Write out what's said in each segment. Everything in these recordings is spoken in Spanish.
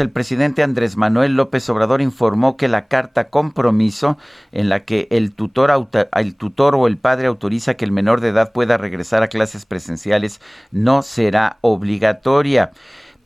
El presidente Andrés Manuel López Obrador informó que la carta compromiso en la que el tutor, o el padre autoriza que el menor de edad pueda regresar a clases presenciales no será obligatoria.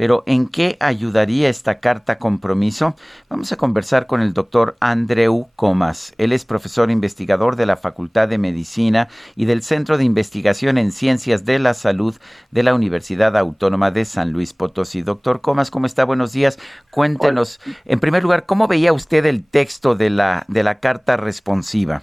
Pero ¿en qué ayudaría esta carta compromiso? Vamos a conversar con el doctor Andreu Comas. Él es profesor investigador de la Facultad de Medicina y del Centro de Investigación en Ciencias de la Salud de la Universidad Autónoma de San Luis Potosí. Doctor Comas, ¿cómo está? Buenos días. Cuéntenos, en primer lugar, ¿cómo veía usted el texto de la, de la carta responsiva?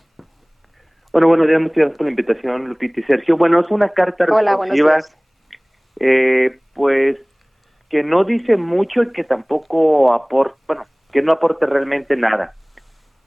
Bueno, buenos días, muchas gracias por la invitación, Lupita y Sergio. Bueno, es una carta responsiva, eh, pues que no dice mucho y que tampoco aporta, bueno, que no aporte realmente nada.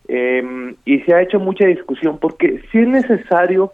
Em, y se ha hecho mucha discusión porque si es necesario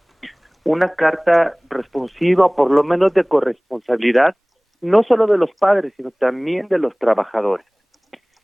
una carta responsiva, por lo menos de corresponsabilidad, no solo de los padres, sino también de los trabajadores.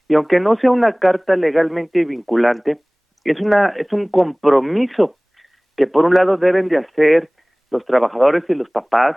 Y aunque no sea una carta legalmente vinculante, es una es un compromiso que por un lado deben de hacer los trabajadores y los papás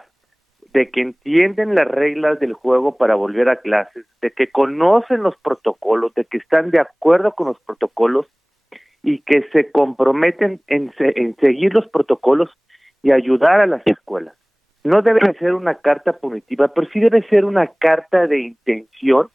de que entienden las reglas del juego para volver a clases, de que conocen los protocolos, de que están de acuerdo con los protocolos y que se comprometen en, seguir los protocolos y ayudar a las escuelas. No debe ser una carta punitiva, pero sí debe ser una carta de intención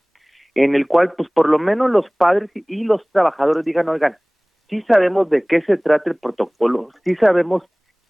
en el cual, pues por lo menos los padres y los trabajadores digan, oigan, sí sabemos de qué se trata el protocolo, sí sabemos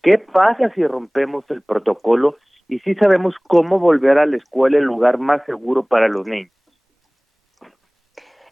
qué pasa si rompemos el protocolo y sí sabemos cómo volver a la escuela el lugar más seguro para los niños.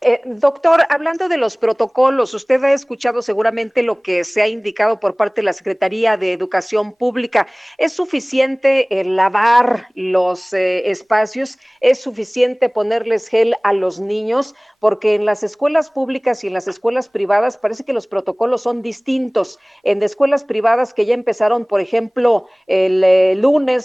Eh, doctor, hablando de los protocolos, usted ha escuchado seguramente lo que se ha indicado por parte de la Secretaría de Educación Pública. ¿Es suficiente eh, lavar los eh, espacios? ¿Es suficiente ponerles gel a los niños? Porque en las escuelas públicas y en las escuelas privadas parece que los protocolos son distintos. En escuelas privadas que ya empezaron, por ejemplo, el lunes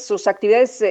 sus actividades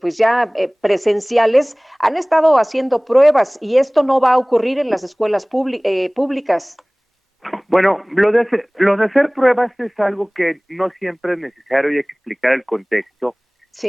pues ya presenciales, han estado haciendo pruebas y esto no va a ocurrir en las escuelas eh, públicas? Bueno, lo de, hacer, lo de hacer pruebas es algo que no siempre es necesario y hay que explicar el contexto.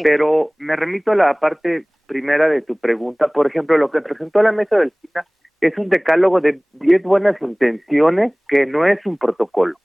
Pero me remito a la parte primera de tu pregunta. Por ejemplo, lo que presentó la mesa del CINA es un decálogo de 10 buenas intenciones que no es un protocolo.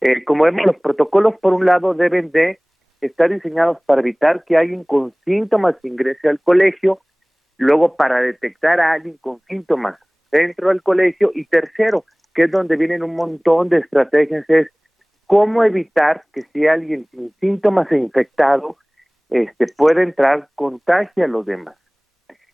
Eh, como vemos, los protocolos, por un lado, deben de estar diseñados para evitar que alguien con síntomas ingrese al colegio luego para detectar a alguien con síntomas dentro del colegio y tercero, que es donde vienen un montón de estrategias, es cómo evitar que si alguien sin síntomas e infectado este, puede entrar, contagie a los demás.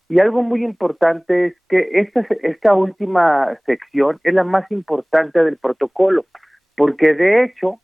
Y algo muy importante es que esta, esta última sección es la más importante del protocolo, porque de hecho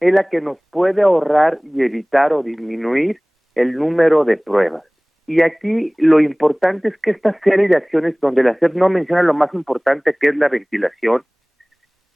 es la que nos puede ahorrar y evitar o disminuir el número de pruebas. Y aquí lo importante es que esta serie de acciones donde la SEP no menciona lo más importante que es la ventilación,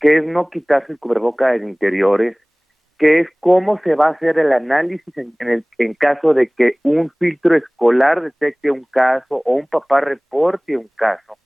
que es no quitarse el cubreboca en interiores, que es cómo se va a hacer el análisis en, el en caso de que un filtro escolar detecte un caso o un papá reporte un caso.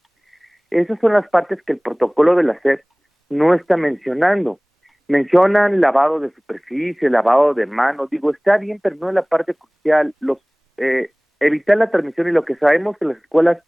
Esas son las partes que el protocolo de la SEP no está mencionando. Mencionan lavado de superficie, lavado de manos. Digo, está bien, pero no es la parte crucial. Los eh, evitar la transmisión y lo que sabemos que las escuelas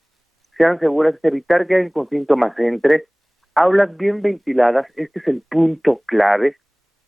sean seguras es evitar que haya con síntomas entre aulas bien ventiladas, este es el punto clave,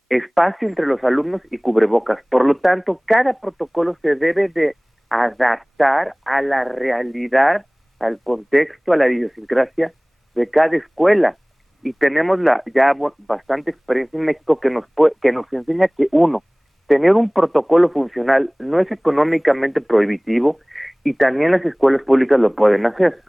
espacio entre los alumnos y cubrebocas. Por lo tanto, cada protocolo se debe de adaptar a la realidad, al contexto, a la idiosincrasia de cada escuela. Y tenemos la ya bastante experiencia en México que nos que nos enseña que uno, tener un protocolo funcional no es económicamente prohibitivo y también las escuelas públicas lo pueden hacer.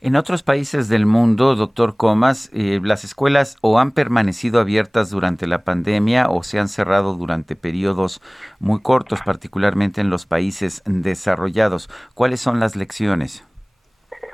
En otros países del mundo, doctor Comas, eh, las escuelas o han permanecido abiertas durante la pandemia o se han cerrado durante periodos muy cortos, particularmente en los países desarrollados. ¿Cuáles son las lecciones?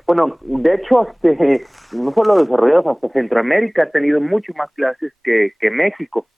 Bueno, de hecho, este, no solo desarrollados, hasta Centroamérica ha tenido mucho más clases que, que México.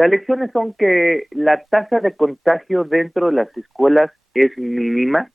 Las lecciones son que la tasa de contagio dentro de las escuelas es mínima.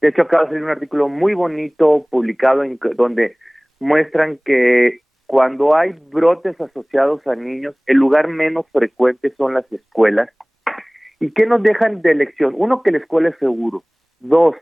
De hecho, acaba de salir un artículo muy bonito publicado en donde muestran que cuando hay brotes asociados a niños, el lugar menos frecuente son las escuelas. ¿Y qué nos dejan de lección? Uno, que la escuela es seguro. Dos,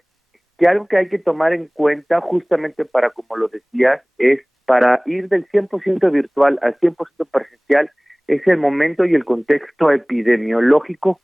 que algo que hay que tomar en cuenta justamente para, como lo decías, es para ir del 100% virtual al 100% presencial, es el momento y el contexto epidemiológico,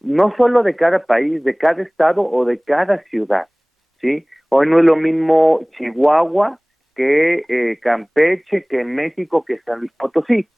no solo de cada país, de cada estado o de cada ciudad, ¿sí? Hoy no es lo mismo Chihuahua que eh, Campeche, que México, que San Luis Potosí.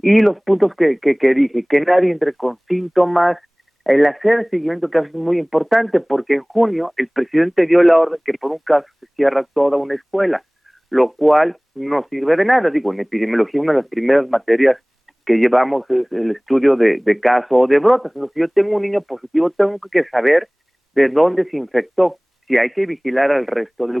Y los puntos que, que, que dije, que nadie entre con síntomas, el hacer seguimiento de casos es muy importante porque en junio el presidente dio la orden que por un caso se cierra toda una escuela, lo cual no sirve de nada. Digo, en epidemiología una de las primeras materias que llevamos es el estudio de, de caso o de brotas. Entonces, si yo tengo un niño positivo, tengo que saber de dónde se infectó, si hay que vigilar al resto del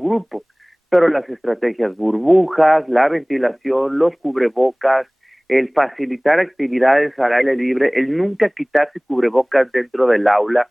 grupo. Pero las estrategias burbujas, la ventilación, los cubrebocas, el facilitar actividades al aire libre, el nunca quitarse cubrebocas dentro del aula,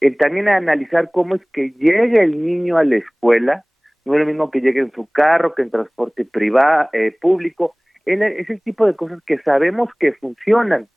el también analizar cómo es que llega el niño a la escuela, no es lo mismo que llegue en su carro, que en transporte privado, eh, público, es el tipo de cosas que sabemos que funcionan.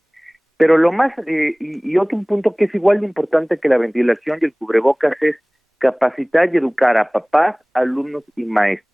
Pero lo más, eh, y, otro punto que es igual de importante que la ventilación y el cubrebocas es capacitar y educar a papás, alumnos y maestros.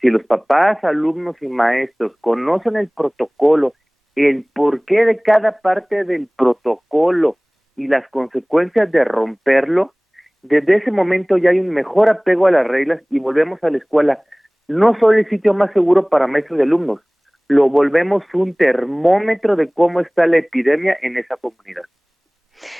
Si los papás, alumnos y maestros conocen el protocolo, el porqué de cada parte del protocolo y las consecuencias de romperlo, desde ese momento ya hay un mejor apego a las reglas y volvemos a la escuela. No solo el sitio más seguro para maestros y alumnos, lo volvemos un termómetro de cómo está la epidemia en esa comunidad.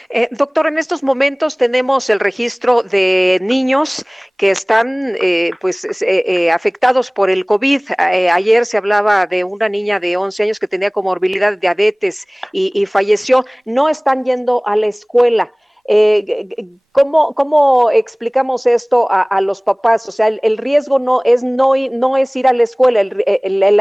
Eh, doctor, en estos momentos tenemos el registro de niños que están eh, pues eh, afectados por el COVID. ayer se hablaba de una niña de 11 años que tenía comorbilidad de diabetes y falleció. No están yendo a la escuela. Eh, ¿cómo, ¿Cómo explicamos esto a, los papás? O sea, el, riesgo no es, no, no es ir a la escuela, el,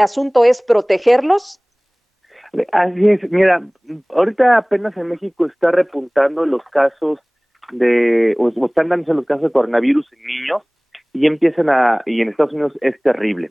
asunto es protegerlos. Así es, mira, ahorita apenas en México está repuntando los casos de, o, están dándose los casos de coronavirus en niños y empiezan a, y en Estados Unidos es terrible.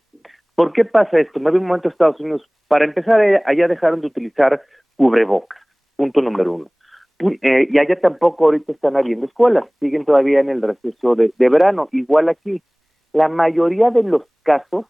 ¿Por qué pasa esto? Me un momento Estados Unidos, para empezar, eh, allá dejaron de utilizar cubrebocas, punto número uno. Eh, y allá tampoco ahorita están habiendo escuelas, siguen todavía en el receso de, verano. Igual aquí, la mayoría de los casos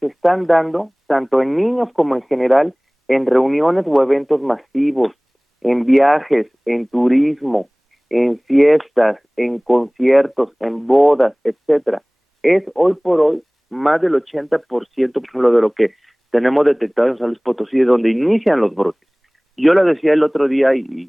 se están dando, tanto en niños como en general, en reuniones o eventos masivos, en viajes, en turismo, en fiestas, en conciertos, en bodas, etcétera. Es hoy por hoy más del 80%, por ejemplo, de lo que tenemos detectado en San Luis Potosí, de donde inician los brotes. Yo lo decía el otro día y,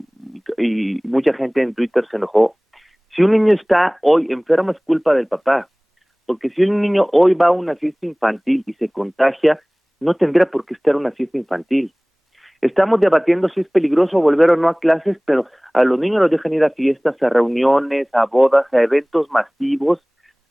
mucha gente en Twitter se enojó. Si un niño está hoy enfermo es culpa del papá, porque si un niño hoy va a una fiesta infantil y se contagia, no tendría por qué estar una fiesta infantil. Estamos debatiendo si es peligroso volver o no a clases, pero a los niños los dejan ir a fiestas, a reuniones, a bodas, a eventos masivos,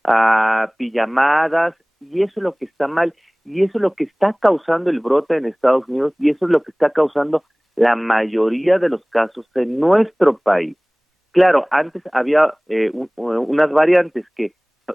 a pijamadas, y eso es lo que está mal, y eso es lo que está causando el brote en Estados Unidos, y eso es lo que está causando la mayoría de los casos en nuestro país. Claro, antes había eh, unas variantes que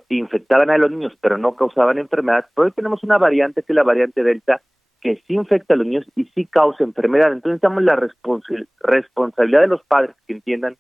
infectaban a los niños pero no causaban enfermedad, pero hoy tenemos una variante que es la variante Delta que sí infecta a los niños y sí causa enfermedad. Entonces estamos la responsabilidad de los padres que entiendan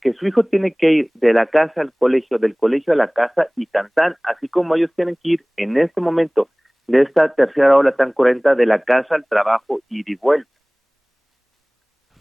que su hijo tiene que ir de la casa al colegio, del colegio a la casa y tan tan, así como ellos tienen que ir en este momento de esta tercera ola tan cruenta de la casa al trabajo y de vuelta.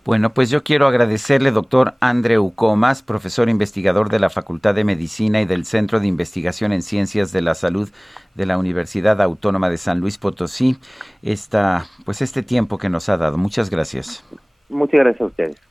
Bueno, pues yo quiero agradecerle, doctor Andreu Comas, profesor investigador de la Facultad de Medicina y del Centro de Investigación en Ciencias de la Salud de la Universidad Autónoma de San Luis Potosí, esta, pues este tiempo que nos ha dado. Muchas gracias. Muchas gracias a ustedes.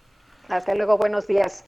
Hasta luego, buenos días.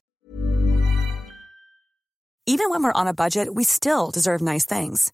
Even when we're on a budget, we still deserve nice things.